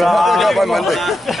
啦，穩穩地。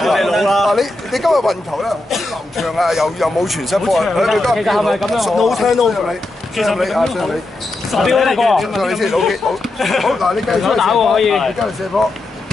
我哋老啦。嗱，你你今日運球咧好流暢啊，又又冇傳失波啊，佢其實係咪咁樣？No turnover 你，上你啊上你，十秒呢個。上你先，OK，好，好嗱，你繼續出去射打喎可以你繼續射波。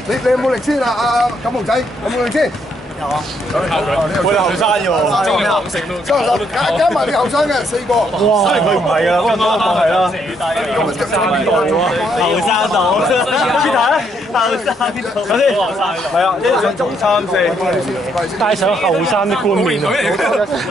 你你有冇力先啊？阿錦毛仔有冇力先？有啊。我哋後生嘅喎，中後生都。收收，加加埋你後生嘅四個。哇！雖然佢唔係啊，嗰個都係啦。今日真係邊個做啊？後生到？後生邊度？首先，係啊，一上中三四，戴上後生啲冠冕啊！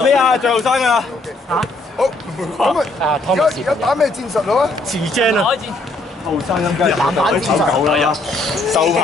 咩啊？最後生啊！好，咁啊，啊而家而家打咩戰術啊？持正啊！後生咁梗係打打球啦，受跑，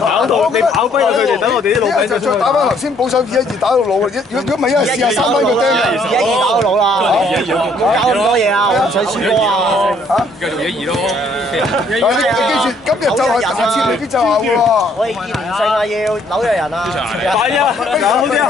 跑到你跑歸佢哋，等我哋啲老而家就打翻頭先保守二一二打到老啊！如果如果唔係，一係試下三分個釘二一二打到老啦，唔好搞咁多嘢啊！我唔想輸波啊！但係你你記住，今日就係下次未必就下喎。我哋見連勝啊，要紐約人啊！快啲啊！好啲啊！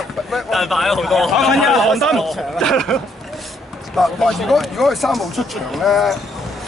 但係快咗好多，跑緊一韓燈。嗱，如果如果係三號出場咧，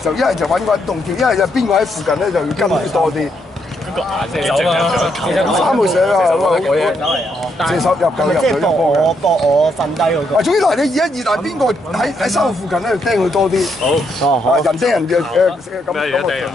就一係就穩穩動跳，一係就邊個喺附近咧就要跟佢多啲。三號射啊，射手入夠入佢即係搏我搏我瞓低嗰個。啊，總之嗱，你二一二，但係邊個喺喺三號附近咧，就釘佢多啲。哦，好啊，人釘人嘅誒咁咁啊。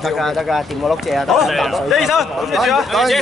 得㗎得㗎，掂我碌蔗啊！得得得李醫生，諗住住啊！打二一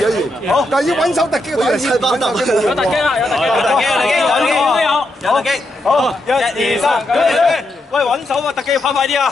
二，好，但係要穩手突擊，睇下穩手突擊冇用喎。有突擊，有突擊，有突擊，有突擊，好，一、二、三，喂，穩手啊！特技跑快啲啊！